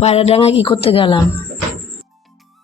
পায়রাডাঙ্গা কি করতে গেলাম?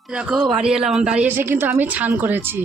দেখো বাড়ি এলাম। বাড়ি এসে কিন্তু আমি ছান করেছি।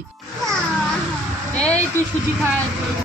এই তুই সুজি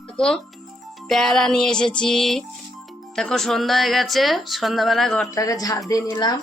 দেখো পেয়ারা নিয়ে এসেছি। দেখো সন্ধ্যা হয়ে গেছে। সন্ধ্যাবেলা ঘরটাকে ঝাড় দিয়ে নিলাম।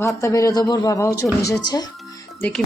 ভাতটা বেরো দেবো ওর বাবাও চলে এসেছে। দেখি।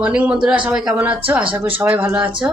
মর্নিং বন্ধুরা সবাই কেমন আছো? আশা করি সবাই ভালো আছো।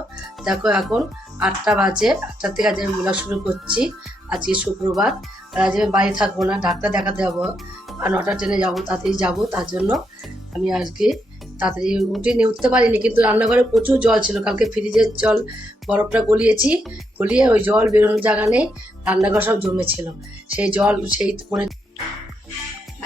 দেখো এখন আটটা বাজে আটটার থেকে আজকে ব্লগ শুরু করছি। আজকে শুক্রবার। আর আজকে বাড়ি থাকব না, ডাক্তার দেখাতে যাব। আর নটা ট্রেনে যাব, তাড়াতাড়ি যাব, তার জন্য আমি আজকে তাড়াতাড়ি উঠে নিয়ে উঠতে পারিনি, কিন্তু রান্নাঘরে প্রচুর জল ছিল। কালকে ফ্রিজের জল বরফটা গলিয়েছি, গলিয়ে ওই জল বেরোনোর জায়গা নেই, রান্নাঘর সব জমেছিল। সেই জল, সেই করে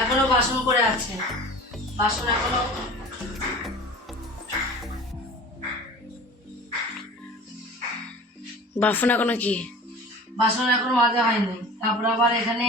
এখনও বাসন করে আছে। বাসন এখনও বাসন এখনও কি? বাসন এখনও মাজা হয়নি। তারপর আবার এখানে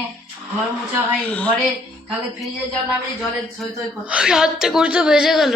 ঘর মোছা হয়নি। ঘরে কালকে ফ্রিজে জল নামে জলের সই তৈ করতে হাতে করে তো বেজে গেল।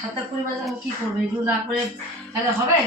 সাতটা কুড়ি বাজে আমি কী করব? এগুলো না করে তাহলে হবে?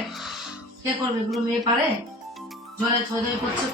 কে করবে? এগুলো মেয়ে পারে? জলে থই থই করছে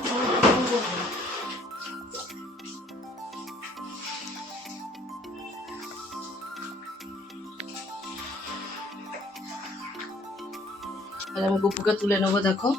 না। আমি গপুকে তুলে নেব দেখো।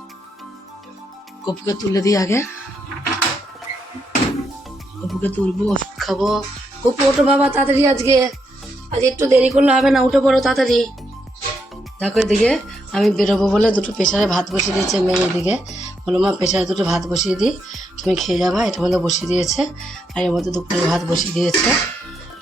গপুকে তুলে দিই আগে। গপুকে তুলবো, ওষুধ খাব। গপু ওঠো বাবা, তাড়াতাড়ি আজকে। আজ একটু দেরি করলে হবে না, উঠে পড়ো তাড়াতাড়ি। দেখো এদিকে, আমি বেরোবো বলে দুটো প্রেশারে ভাত বসিয়ে দিয়েছে মেয়ে এদিকে। বলো মা প্রেশারে দুটো ভাত বসিয়ে দিই। তুমি খেয়ে যাবা এটার মধ্যে বসিয়ে দিয়েছে। আর এর মধ্যে দুপুরে ভাত বসিয়ে দিয়েছে।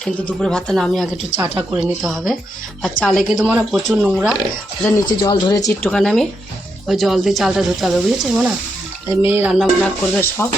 কিন্তু দুপুরে ভাতটা না আমি আগে একটু চাটা করে নিতে হবে। আর চালে কিন্তু মনে হয় প্রচুর নোংরা। ওটা নিচে জল ধরেছি একটুখানি আমি। ওই জল দিয়ে চালটা ধুতে হবে, বুঝেছিস মনে? মেয়ে রান্না বান্না করবে সব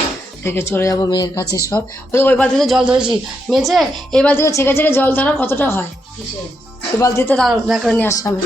রেখে চলে যাব মেয়ের কাছে সব। ওই ওই বালতিতে জল ধরেছি। মেয়েছে এই বালতিতে ছেঁকে ছেঁকে জল ধরা কতটা হয়? ওই বালতিতে তার না করে নিয়ে আসছি আমি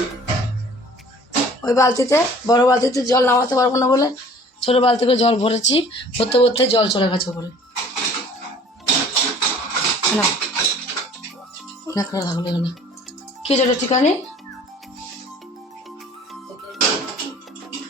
ওই বালতিতে বড় বালতিতে জল নামাতে পারব না বলে ছোটো বালতি করে জল ভরেছি ভরতে ভরতে জল চলে গেছে ওপরে না। না করে থাকলে না কি জলের ঠিকানে?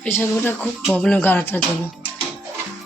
পেশাবটা খুব প্রবলেম গাড়াটার জন্য।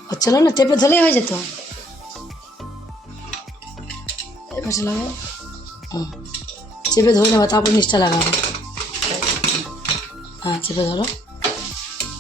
হচ্ছিল না টেপে ধরলেই হয়ে যেত। লাগাও চেপে ধরে নেবে তারপর নিচটা লাগাবো। হ্যাঁ চেপে ধরো।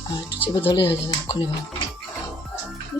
হ্যাঁ একটু চেপে ধরলেই হয়ে যাবে এক্ষুনি ভালো।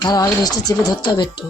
ধরো আগে নিচটা চেপে ধরতে হবে একটু।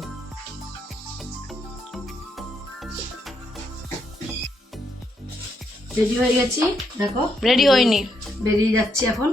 রেডি হয়ে গেছি? দেখো। রেডি হয়নি। বেরিয়ে যাচ্ছি এখন।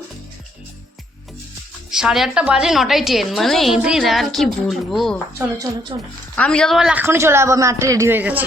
সাড়ে আটটা বাজে নটায় ট্রেন মানে এদের আর কি বলব? চলো চলো চলো। আমি যতবার এক্ষুনি চলে যাব আমি আটটা রেডি হয়ে গেছি।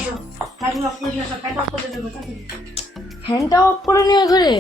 লাইট অফ করে। ফ্যানটা অফ নিও ঘরে।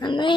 মানে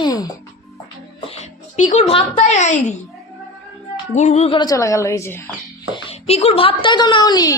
পিকুর ভাতটাই নাইনি। গুড় গুড় করে চলে গেল এই যে। পিকুর ভাতটাই তো নাওনি।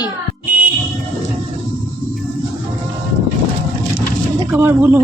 দেখো আমার বুনু।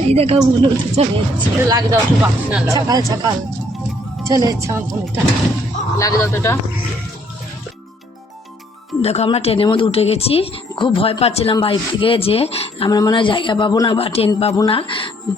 এই দেখো তো চলে যাচ্ছে লাগে দাও তো সকাল সকাল চলে যাচ্ছে আমার বুনুটা লাগে দাও তো দেখো আমরা ট্রেনের মধ্যে উঠে গেছি। খুব ভয় পাচ্ছিলাম বাড়ির থেকে যে আমরা মনে হয় জায়গা পাবো না বা ট্রেন পাবো না।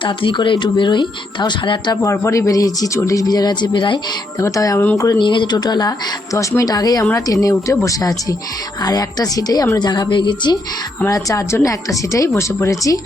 তাড়াতাড়ি করে একটু বেরোই। তাও সাড়ে আটটার পর পরই বেরিয়েছি, চল্লিশ বেজে গেছে বেরাই দেখো তাও এমন করে নিয়ে গেছে টোটোওয়ালা। দশ মিনিট আগেই আমরা ট্রেনে উঠে বসে আছি। আর একটা সিটেই আমরা জায়গা পেয়ে গেছি। আমরা চারজন একটা সিটেই বসে পড়েছি।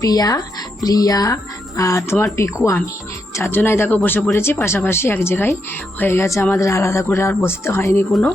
প্রিয়া, রিয়া আর তোমার পিকু, আমি। চারজনাই দেখো বসে পড়েছি, পাশাপাশি এক জায়গায় হয়ে গেছে। আমাদের আলাদা করে আর বসতে হয়নি কোনো।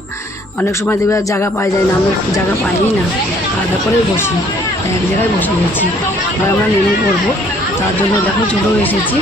অনেক সময় দেখবে জায়গা পাওয়া যায় না। খুব জায়গা পাইনি না। আলাদা করে বসি, এক জায়গায় বসে গেছি। আর আমরা নেমে পড়ব। তার জন্য দেখো ছোটো এসেছি।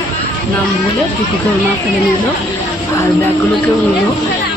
নাম বলে পিকুকে ওর মা ফেলে নিল আর ব্যাগগুলোকেও নিল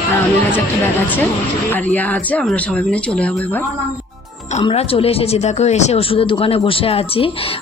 আর আমার কাছে একটা ব্যাগ আছে, আর ইয়া আছে, আমরা সবাই মিলে চলে যাব এবার। আমরা চলে এসেছি। দেখো, এসে ওষুধের দোকানে বসে আছি।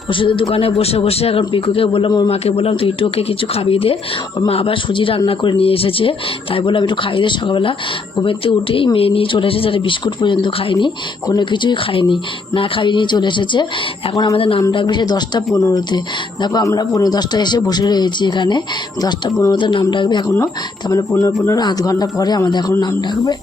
ওষুধের দোকানে বসে বসে এখন পিকুকে বললাম, ওর মাকে বললাম, তুই একটু ওকে কিছু খাইয়ে দে। ওর মা আবার সুজি রান্না করে নিয়ে এসেছে। তাই বললাম, একটু খাইয়ে দে সকালবেলা। ঘুমের থেকে উঠেই মেয়ে নিয়ে চলে এসেছে আর বিস্কুট পর্যন্ত খায়নি, কোনো কিছুই খায়নি, না খাইয়ে নিয়ে চলে এসেছে। এখন আমাদের নাম ডাকবে সে দশটা পনেরোতে। দেখো, আমরা পনেরো দশটা এসে বসে রয়েছি এখানে। দশটা পনেরোতে নাম ডাকবে এখনও তার মানে পনেরো পনেরো, আধ ঘণ্টা পরে আমাদের এখন নাম ডাকবে।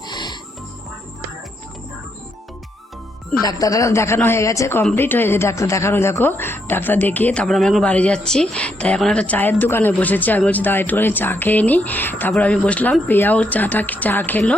ডাক্তার দেখানো হয়ে গেছে কমপ্লিট হয়ে গেছে ডাক্তার দেখানো, দেখো। ডাক্তার দেখিয়ে তারপর আমি এখন বাড়ি যাচ্ছি। তাই এখন একটা চায়ের দোকানে বসেছি। আমি বলছি দা একটুখানি চা খেয়ে নিই তারপর আমি বসলাম প্রিয়াও চাটা, চা খেলো,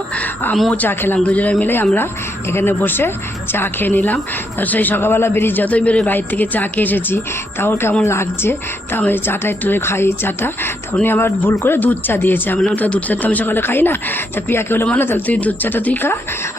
আমিও চা খেলাম। দুজনে মিলে আমরা এখানে বসে চা খেয়ে নিলাম। তার সেই সকালবেলা বেরিয়ে যতই বেরোয় বাইরে থেকে চা খেয়ে এসেছি। তাও কেমন লাগছে? তা আমি চাটা একটু খাই চাটা। উনি আমার ভুল করে দুধ চা দিয়েছে। আমি বললাম তো দুধ চা তো আমি সকালে খাই না। তা পিয়াকে বলে মানে তাহলে তুই দুধ চাটা তুই খা।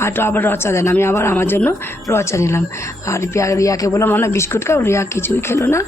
আর তো আবার রচা দেন। আমি আবার আমার জন্য রচা নিলাম। আর প্রিয়া রিয়াকে বললাম মানে বিস্কুট খাও। রিয়া কিছুই খেলো না।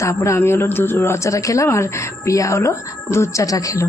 তারপরে আমি হলো দুধ রচাটা খেলাম। আর পিয়া হলো দুধ চাটা খেলো।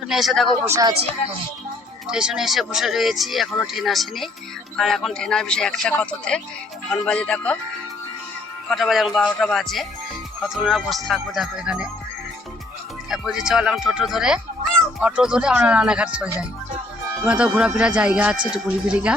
স্টেশনে এসে দেখো বসে আছি। স্টেশনে এসে বসে রয়েছি, এখনও ট্রেন আসেনি। আর এখন ট্রেন আসবে একটা কততে। এখন বাজে দেখো, কটা বাজে? এখন বারোটা বাজে। কত না বসে থাকব দেখো এখানে। তারপর যে চললাম টোটো ধরে, অটো ধরে আমরা রানাঘাট চলে যাই। ওখানে তো ঘোরাফেরার জায়গা আছে, একটু ঘুরি ফিরি গা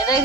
এটাই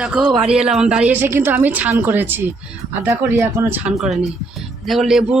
দেখো বাড়ি এলাম। বাড়ি এসে কিন্তু আমি ছান করেছি। আর দেখো রিয়া কোনো ছান করেনি। দেখো লেবু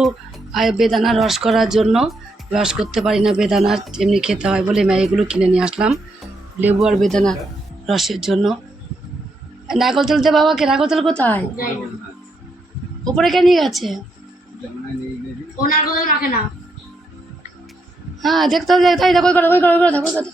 বেদানা রস করার জন্য রস করতে পারি না। বেদানা এমনি খেতে হয় বলে আমি এগুলো কিনে নিয়ে আসলাম। লেবু আর বেদানা রসের জন্য। নারকল তেল দে বাবাকে। নারকল তেল কোথায়? উপরে কে নিয়ে গেছে? না। হ্যাঁ দেখতে তাই দেখো ওই করে ওই করে ওই করে দেখো ওই দেখো।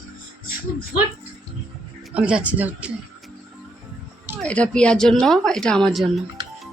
আমি যাচ্ছি দেখতে এটা পিয়ার জন্য, এটা আমার জন্য।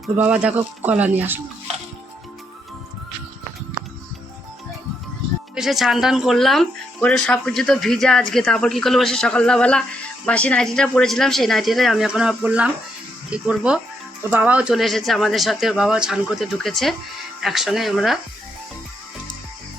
ওর বাবা দেখো কলা নিয়ে আসলো। এসে ছান টান করলাম, করে সব কিছু তো ভিজা আজকে, তারপর কী করল বসে সকালবেলা বাসি নাইটিটা পরেছিলাম, সেই নাইটিটাই আমি এখন পরলাম। কী করব? ওর বাবাও চলে এসেছে আমাদের সাথে, ওর বাবাও ছান করতে ঢুকেছে। একসঙ্গে আমরা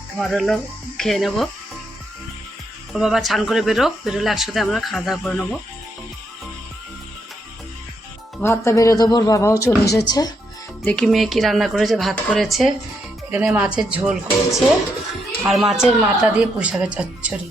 তোমার হলো খেয়ে নেব। ওর বাবা ছান করে বেরো বেরোলে একসাথে আমরা খাওয়া দাওয়া করে নেব। ভাতটা বেরো দেবো ওর বাবাও চলে এসেছে। দেখি মেয়ে কি রান্না করেছে ভাত করেছে। এখানে মাছের ঝোল করেছে। আর মাছের মাথা দিয়ে পুঁইশাকের চচ্চড়ি।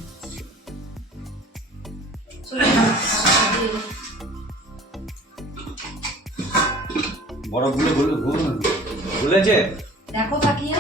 দেখো তাকিয়ে।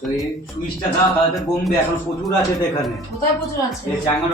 তো এই সুইচটা দাও তাহলে কমবে এখন প্রচুর আছে এখানে। কোথায় প্রচুর আছে?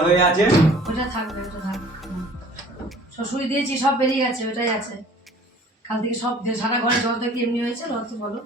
হয়ে আছে। ওটা থাকবে ওটা থাকবে। শ্বশুরি দিয়েছি, সব বেরিয়ে গেছে, ওটাই আছে। কাল থেকে সব সারা ঘরে জল থেকে এমনি হয়েছে রত বলো।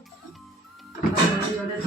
জলের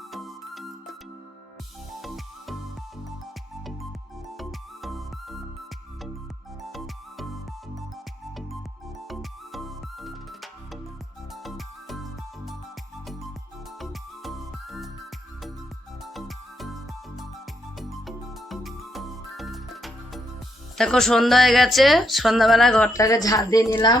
দেখো, সন্ধ্যা হয়ে গেছে। সন্ধ্যাবেলা ঘরটাকে ঝাড় দিয়ে নিলাম।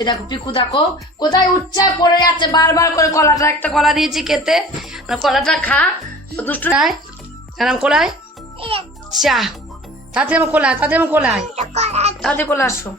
এ দেখো, পিকু, দেখো, কোথায় উচ্চা পড়ে যাচ্ছে? বারবার করে কলাটা, একটা কলা দিয়েছি খেতে। কলাটা খা দুষ্টু নাই? কেন কোলায়? চা তাতে আমার কোলায়, তাতে আমার কোলায়। তাতে কোলা আসো।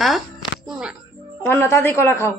হ্যাঁ? না তাতে কলা খাও।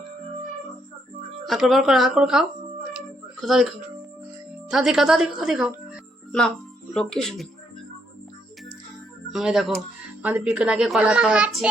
আকর বার করে আকর খাও। কোথায় খাও। তাতে খাও তাতে খাও তাতে খাও। না লক্ষ্মী শুনি দেখো আমাদের পিকন আগে কলা খাওয়াচ্ছি।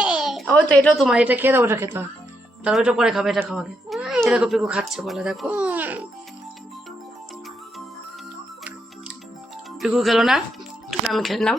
ওই তো এটাও তোমার এটা খেয়ে দাও ওটা খেতে তারপর ওইটা পরে খাবে এটা খাওয়াবে এ দেখো পিকু খাচ্ছে কলা দেখো। পিকু খেলো না? আমি খেলাম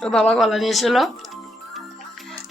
তো বাবা কলা নিয়ে এসেছিল।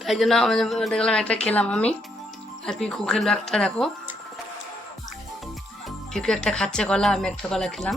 তাই জন্য আমি দেখলাম একটা খেলাম আমি। আর পিকু খেলো একটা দেখো। পিকু একটা খাচ্ছে কলা আমি একটা কলা খেলাম।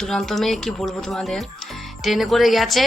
দুরান্ত মেয়ে, কি বলব তোমাদের? ট্রেনে করে গেছে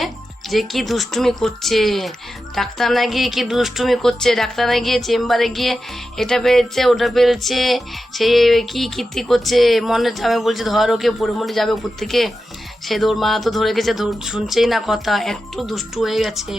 যে কি দুষ্টুমি করছে। ডাক্তার না গিয়ে কি দুষ্টুমি করছে? ডাক্তার না গিয়ে চেম্বারে গিয়ে এটা পেয়েছে ওটা পেরেছে, সে কি কীর্তি করছে? মনে আমি বলছি, ধর ওকে মরে যাবে উপর থেকে। সে তোর মা তো ধরে গেছে শুনছেই না কথা। একটু দুষ্টু হয়ে গেছে।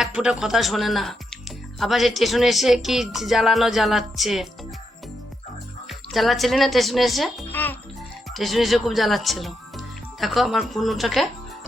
এক ফোঁটা কথা শোনে না। আবার সে স্টেশনে এসে কি জ্বালানো জ্বালাচ্ছে? জ্বালাচ্ছিলি না স্টেশনে এসে? স্টেশনে এসে খুব জ্বালাচ্ছিল। দেখো আমার পুনুটাকে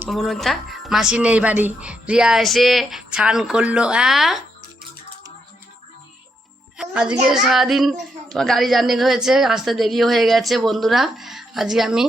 পুনুটা মাসি নেই বাড়ি। রিয়া এসে ছান করল হ্যাঁ আজকে সারাদিন তোমার গাড়ি জার্নি হয়েছে, আসতে দেরি হয়ে গেছে বন্ধুরা। আজকে আমি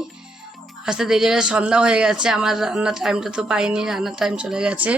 আসতে দেরি হয়ে সন্ধ্যা হয়ে গেছে, আমার রান্নার টাইমটা তো পাইনি, রান্নার টাইম চলে গেছে।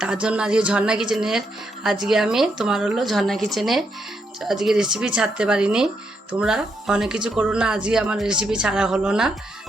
তার জন্য আজকে ঝর্ণা কিচেনের আজকে আমি তোমার হলো ঝর্ণা কিচেনে আজকে রেসিপি ছাড়তে পারিনি। তোমরা অনেক কিছু করো না আজকে আমার রেসিপি ছাড়া হলো না।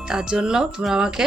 তার জন্য তোমরা আমাকে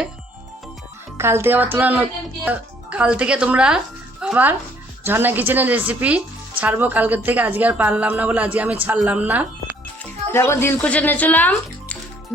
কাল থেকে আবার তোমরা কাল থেকে তোমরা আবার ঝর্ণা কিচেনের রেসিপি ছাড়বো। কালকের থেকে আজকে আর পারলাম না বলে আজকে আমি ছাড়লাম না। দেখো দিলকুচে এনেছিলাম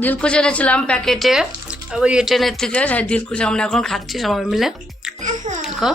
দিলকুচে এনেছিলাম প্যাকেটে ওই ট্রেনের থেকে সেই দিলকুচে আমরা এখন খাচ্ছি সবাই মিলে। দেখো।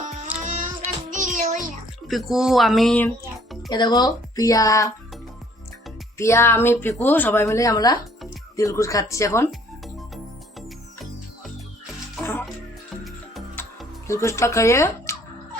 পিকু আমি এ দেখো পিয়া পিয়া আমি পিকু সবাই মিলে আমরা দিলকুচ খাচ্ছি এখন। দিলকুচটা খেয়ে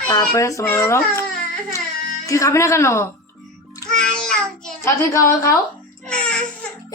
তারপরে তোমার কি খাবি না কেন? সাথে খাও খাও।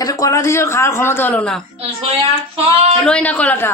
এটা কলা দিয়ে খাওয়ার ক্ষমতা হলো না। খেলোই না কলাটা।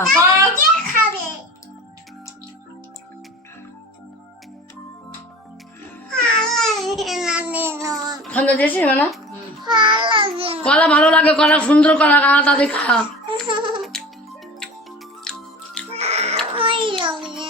ঠান্ডা দিয়েছি না ভালো লাগে না কলা ভালো লাগে কলা সুন্দর কলা খা তাতে খা ওই লাগে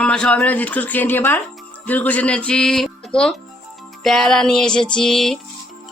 আমরা সবাই মিলে দিলকুচ খেয়ে নিয়ে এবার। দিলকুচ এনেছি দেখো পেয়ারা নিয়ে এসেছি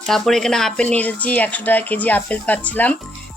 তারপরে এখানে আপেল নিয়ে এসেছি একশো টাকা কেজি আপেল পাচ্ছিলাম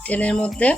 ট্রেনের মধ্যে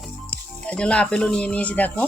তাই জন্য আপেলও নিয়ে নিয়েছি দেখো।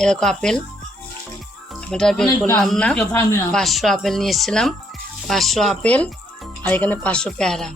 দেখো আপেল। আপেলটা বের করলাম না। পাঁচশো আপেল নিয়ে এসেছিলাম। পাঁচশো আপেল। আর এখানে পাঁচশো পেয়ারা।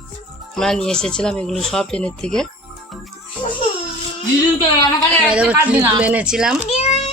আমরা নিয়ে এসেছিলাম এগুলো সব ট্রেনের থেকে। দেখো এনেছিলাম।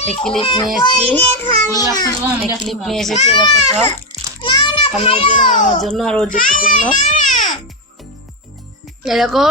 এই ক্লিপ নিয়ে এসেছি। এই ক্লিপ নিয়ে এসেছি সব। আমি এই জন্য আমার জন্য আর ওর জন্য। এই দেখো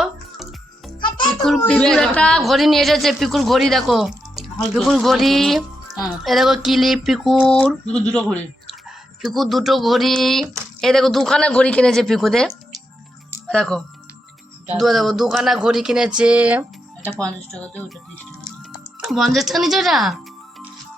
পিকুর পিকুর একটা ঘড়ি নিয়ে এসেছে পিকুর ঘড়ি দেখো। পিকুর ঘড়ি। এ দেখো ক্লিপ পিকুর। দুটো করে পিকুর দুটো ঘড়ি। এই দেখো দুখানা ঘড়ি কিনেছে পিকুতে দেখো দু- দেখো দুখানা ঘড়ি কিনেছে। পঞ্চাশ ওটা টাকা পঞ্চাশ টাকা নিচ্ছে এটা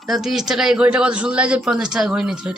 দেখো তিরিশ টাকা এই ঘড়িটা কত সুন্দর লাগছে পঞ্চাশ টাকা ঘড়ি নিচ্ছে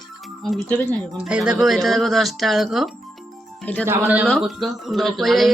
যখন এই দেখো এটা দেখো দশ টাকা দেখো। এটা তোমার হলো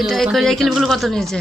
এটা এই- ক্লিপগুলো কত নিয়েছে?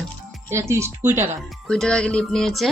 এটা তিরিশ কুড়ি টাকা। কুড়ি টাকা ক্লিপ নিয়েছে।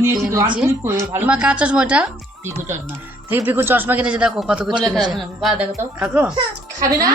নিয়েছি কাজ চশমা। দেখি পিকু চশমা কিনেছে দেখো কত কিছু কিনেছে। দেখো তো। খাবি? না?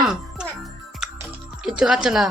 কিচ্ছু খাচ্ছে না।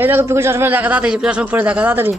এই দেখো পিকু চশমা দেখা তাড়াতাড়ি চশমা পরে দেখা তাড়াতাড়ি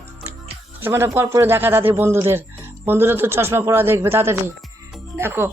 চশমাটা পর পরে দেখা তাড়াতাড়ি বন্ধুদের। বন্ধুরা তো চশমা পরা দেখবে তাড়াতাড়ি দেখো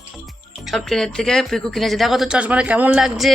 সব ট্রেনের থেকে পিকু কিনেছে। দেখো তো চশমাটা কেমন লাগছে।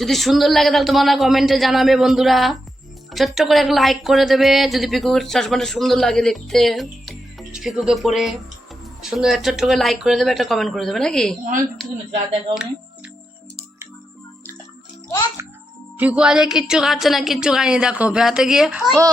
যদি সুন্দর লাগে তাহলে তোমরা কমেন্টে জানাবে বন্ধুরা। ছোট্ট করে একটা লাইক করে দেবে যদি পিকুর চশমাটা সুন্দর লাগে দেখতে। পিকুকে পরে সুন্দর একটা ছোট্ট করে লাইক করে দেবে একটা কমেন্ট করে দেবে নাকি? পিকু আজ কিচ্ছু খাচ্ছে না কিচ্ছু খাইনি দেখো বেড়াতে গিয়ে ও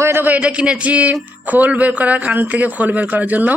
ওই দেখো এটা কিনেছি খোল বের করার কান থেকে খোল বের করার জন্য।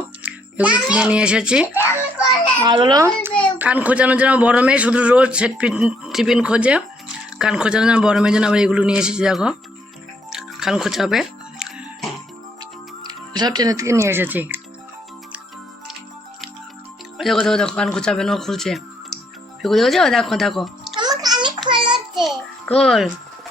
এগুলো কিনে নিয়ে এসেছি। আর হলো কান খোঁচানোর জন্য বড় মেয়ে শুধু রোজ সেট টিফিন খোঁজে। কান খোঁচানোর জন্য বড় মেয়ের জন্য আবার এগুলো নিয়ে এসেছি দেখো। কান খোঁচাবে। সব ট্রেনের থেকে নিয়ে এসেছি। দেখো দেখো দেখো কান খুঁচাবে না খুলছে। দেখেছ? দেখো দেখো। আমার কানে খোলছে। কই?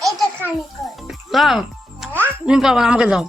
এটা কানে খোল দাও। তুমি পাবো আমাকে দাও।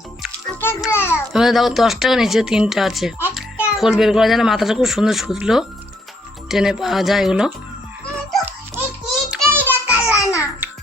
আমাকে দাও। এবারে দেখো দশ টাকা নিচে তিনটে আছে। খোল বের করা যায় না মাথাটা খুব সুন্দর ছুটলো টেনে পাওয়া যায় এগুলো।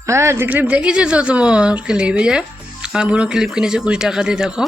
হ্যাঁ ক্লিপ দেখেছি তো তোমার ক্লিপ এই যে আমার বুড়ো ক্লিপ কিনেছে কুড়ি টাকা দিয়ে দেখো।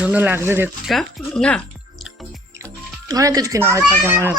সুন্দর লাগছে দেখতে না? অনেক কিছু কিনা হয় থাকে আমার।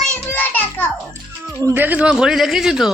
দেখি তোমার ঘড়ি দেখেছি তো?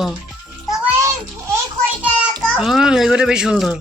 তবে এই হুম এইবারে বেশ সুন্দর।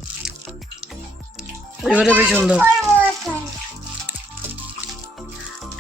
এবারে বেশ সুন্দর।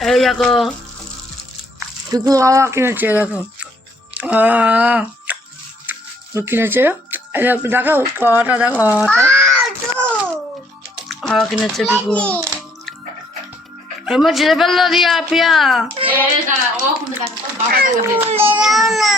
এই দেখো পিকু বাবা কিনেছে দেখো। কিনেছে। এই দেখো দেখো কটা দেখো কটা আউ টু বাবা কিনেছে পিকু এমন ছেড়ে ফেলল দিয়া পিয়া। কোনটা দেখো তো, বাবা দেখাবে। খুলে দাও না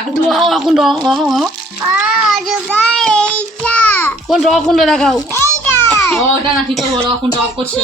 এখন ও, এখন র ও, ও, আ যোগা এইটা কোন র কোনটা দেখাও ওটা না, কি করব, ওরা এখন করছে।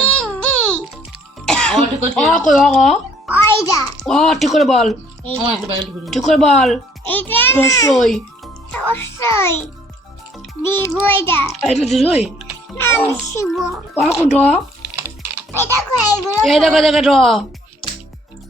ঠিক করে বল। ঠিক করে বল। রসই অবশ্যই দিব এটা এটা আমি শিব। কোনটা এই দেখো দেখো র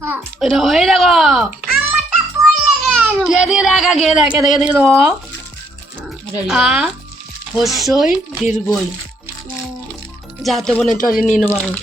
হ্যাঁ। এটা এই দেখো। তুই এদিকে দেখ আগে দেখে দেখে দেখে র এটা রি- আ হস্যই দীর্ঘই। যাতে বলে টরে নিয়ে নেব আমি।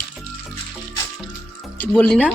বললি না?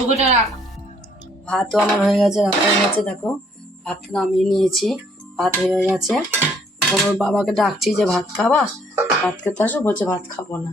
ভাতও আমার হয়ে গেছে রাত হয়ে গেছে দেখো। ভাত নামিয়ে নিয়েছি ভাত হয়ে গেছে। এখন ওর বাবাকে ডাকছি যে ভাত খাবা? ভাত খেতে আসো বলছে ভাত খাব না।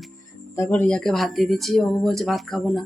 দেখো রিয়াকে ভাত দিয়ে দিচ্ছি ও বলছে ভাত খাব না।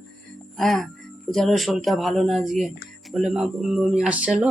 হ্যাঁ পূজারও শরীরটা ভালো না আজকে। বলে মা বমি আসছিল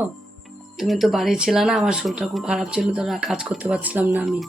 তুমি তো বাড়ি ছিল না আমার শরীরটা খুব খারাপ ছিল তো কাজ করতে পারছিলাম না আমি।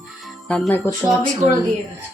রান্না করতে পারছিলাম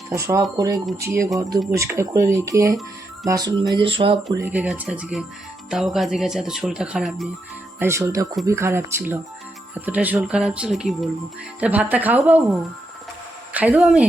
তা সব করে গুছিয়ে ঘর দু পরিষ্কার করে রেখে বাসন মেজে সব করে রেখে গেছে আজকে। তাও কাজে গেছে এত শরীরটা খারাপ নিয়ে। আজ শরীরটা খুবই খারাপ ছিল। এতটাই শরীর খারাপ ছিল কি বলব? তা ভাতটা খাও বাবু। খাই দেবো আমি?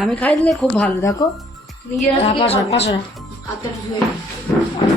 আমি খাই দিলে খুব ভালো দেখো। হ্যাঁ, পাশা পাশা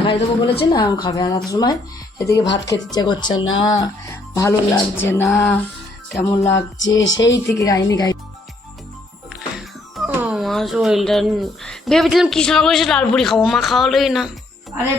খাই দেবো বলেছে না আমি খাবে। আর এত সময় এদিকে ভাত খেতে ইচ্ছা করছে না ভালো লাগছে না কেমন লাগছে সেই থেকে গাইনি গাই আমার শরীরটা ভেবেছিলাম কৃষ্ণনগর এসে লালপুরি খাব মা খাওয়ালোই না। আরে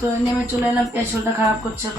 তো নেমে চলে এলাম শরীরটা খারাপ করছিল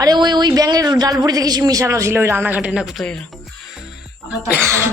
আরে ওই ওই ব্যাঙের ডালপুরিতে কিছু মিশানো ছিল ওই রান্নাঘাটে না কোথায়?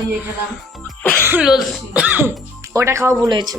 দিয়ে খেলাম। ওটা খাওয়া ভুল হয়েছে।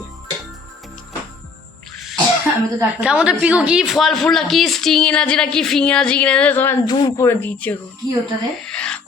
আমি তো ডাক্তার তার মধ্যে পিকু কি ফল ফুল না কি স্টিং এনার্জি না কি ফিং এনার্জি কিনে তোমার দূর করে দিচ্ছে কি ওটা রে?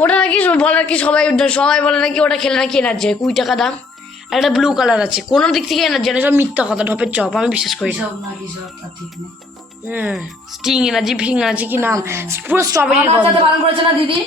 ওটা নাকি বলে নাকি সবাই সবাই বলে নাকি ওটা খেলে নাকি এনার্জি হয় কুড়ি টাকা দাম। আর একটা ব্লু কালার আছে কোনো দিক থেকে এনার্জি না সব মিথ্যা কথা ঢপের চপ আমি বিশ্বাস করি সব না সব তা ঠিক নেই। হ্যাঁ স্টিং এনার্জি ফিং এনার্জি কি নাম? পুরো স্ট্রবেরি বারণ করেছে না দিদি?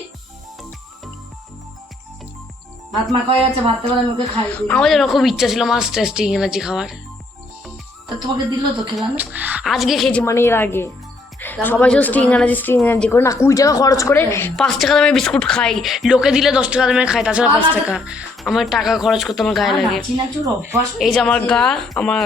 ভাত মাখা হয়ে গেছে ভাত বলে মুখে খাই আমাদের খুব ইচ্ছা ছিল মাস্টার স্টিং এনার্জি খাওয়ার। তা তোমাকে দিল তো খেলা না আজকে খেয়েছি মানে এর আগে। সবাই শুধু স্টিং এনার্জি স্টিং এনার্জি করে। না কুড়ি টাকা খরচ করে পাঁচ টাকা দামে বিস্কুট খাই। লোকে দিলে দশ টাকা দামে খাই তাছাড়া পাঁচ টাকা। আমার টাকা খরচ করতে আমার গায়ে লাগে। এই যে আমার গা আমার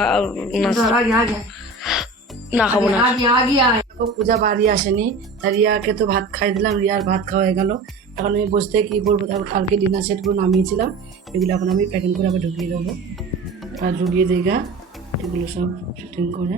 না। আগে আগে। না খাব না। আগে আগে আয় পূজা বাড়ি আসেনি তা রিয়াকে তো ভাত খাই দিলাম রিয়ার ভাত খাওয়া হয়ে গেল। এখন আমি বসতে কি করব তারপর কালকে ডিনার সেট করে নামিয়েছিলাম। এগুলো এখন আমি প্যাকিং করে আবার ঢুকিয়ে দেবো। আর ঢুকিয়ে দেগা এগুলো সব শুটিং করে।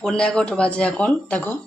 পনেরো এগারোটা বাজে এখন, দেখো,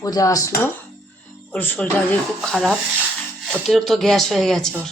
পূজা আসলো। ওর শরীরটা আজকে খুব খারাপ, অতিরিক্ত গ্যাস হয়ে গেছে ওর।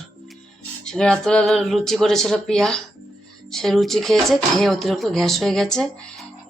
সে রাত্রে লুচি করেছিল পিয়া। সে লুচি খেয়েছে, খেয়ে অতিরিক্ত গ্যাস হয়ে গেছে।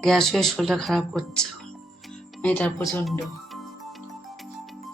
গ্যাস হয়ে শরীরটা খারাপ করছে মেয়েটার প্রচণ্ড।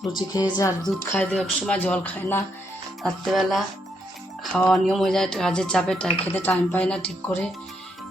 লুচি খেয়েছে আর দুধ খায় দেয় এক সময় জল খায় না। রাত্রেবেলা খাওয়া নিয়ম হয়ে যায়, কাজের চাপে খেতে টাইম পায় না ঠিক করে।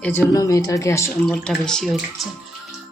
এজন্য মেয়েটার গ্যাস অম্বলটা বেশি হয়ে গেছে।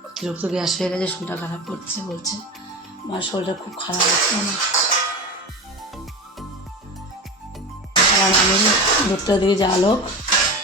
অতিরিক্ত গ্যাস হয়ে গেছে, শরীরটা খারাপ করছে বলছে। আমার শরীরটা খুব খারাপ হচ্ছে আমি দুধটা দিয়ে জালো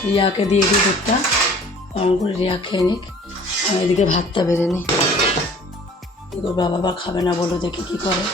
রিয়াকে দিয়ে দিই দুধটা। গরম করে রিয়া খেয়ে নিক। আমি এদিকে ভাতটা বেড়ে নিই। করব বাবা আবার খাবে না বলো দেখি কী করে।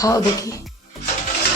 খাও দেখি।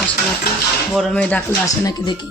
আসে নাকি বড় মেয়ে ডাকলে আসে নাকি দেখি।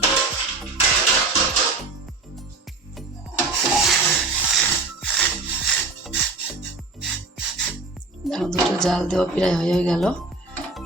দেখো, দুটো জাল দেওয়া প্রায় হয়ে গেল।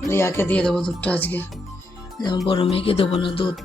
রিয়াকে দিয়ে দেবো দুধটা আজকে। যেমন বড় মেয়েকে দেবো না দুধ।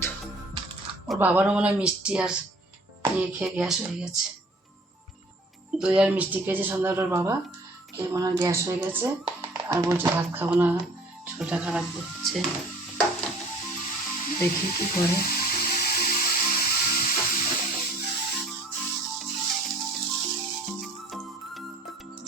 ওর বাবারও মনে হয় মিষ্টি আর ইয়ে খেয়ে গ্যাস হয়ে গেছে। দই আর মিষ্টি খেয়েছে সন্ধ্যাবেলার বাবা, খেয়ে মনে হয় গ্যাস হয়ে গেছে, আর বলছে ভাত খাব না, শরীরটা খারাপ করছে। দেখি কি করে।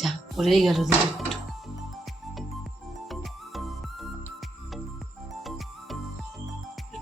যা, পড়েই গেল দুটো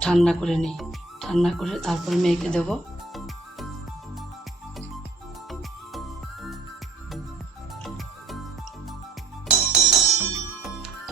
ঠান্ডা করে নিই ঠান্ডা করে তারপর মেয়েকে দেবো।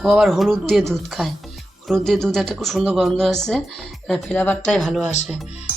ও আবার হলুদ দিয়ে দুধ খায়। হলুদ দিয়ে দুধ একটা খুব সুন্দর গন্ধ আসে এটা ফ্লেভারটাই ভালো আসে।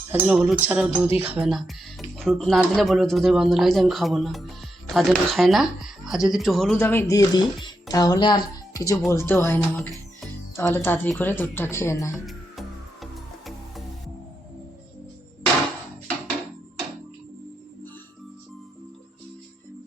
তার জন্য হলুদ ছাড়াও দুধই খাবে না। হলুদ না দিলে বলবে দুধের গন্ধ লাগে যে আমি খাব না। তার জন্য খায় না। আর যদি একটু হলুদ আমি দিয়ে দিই, তাহলে আর কিছু বলতেও হয় না আমাকে। তাহলে তাড়াতাড়ি করে দুধটা খেয়ে নেয়।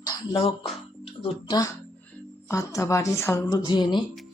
ঠান্ডা হোক, দুধটা, ভাতটা বাড়ি থালগুলো ধুয়ে নিই।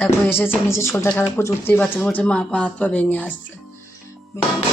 দেখো এসেছে, নিচে শরীরটা খারাপ করছে, উঠতেই পারছে না, বলছে, মা, পা, হাত পা ভেঙে আসছে।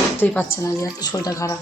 উঠতেই পারছে না, যে এত শরীরটা খারাপ।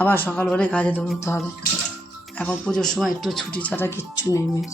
আবার সকালবেলায় কাজে দৌড়তে হবে। এখন পুজোর সময় একটু ছুটি ছাড়া কিচ্ছু নেই মেয়ের।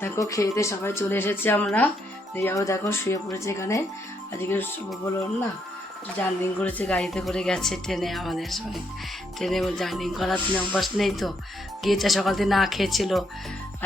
দেখো খেয়েতে সবাই চলে এসেছি আমরা। রিয়াও দেখো, শুয়ে পড়েছে এখানে। আজকে বললাম না জার্নিং করেছে, গাড়িতে করে গেছে ট্রেনে আমাদের সঙ্গে ট্রেনে জার্নিং করার দিন অভ্যাস নেই তো। গিয়েছে সকাল থেকে না খেয়েছিল।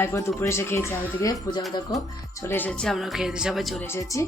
একবার দুপুরে এসে খেয়েছে। আমি থেকে পূজা দেখো চলে এসেছি, আমরাও খেয়ে সবাই চলে এসেছি।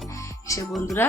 এসে বন্ধুরা,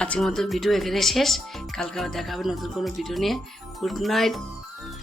আজকের মতো ভিডিও এখানে শেষ। কালকে আবার দেখা হবে নতুন কোনো ভিডিও নিয়ে। গুড নাইট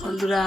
বন্ধুরা।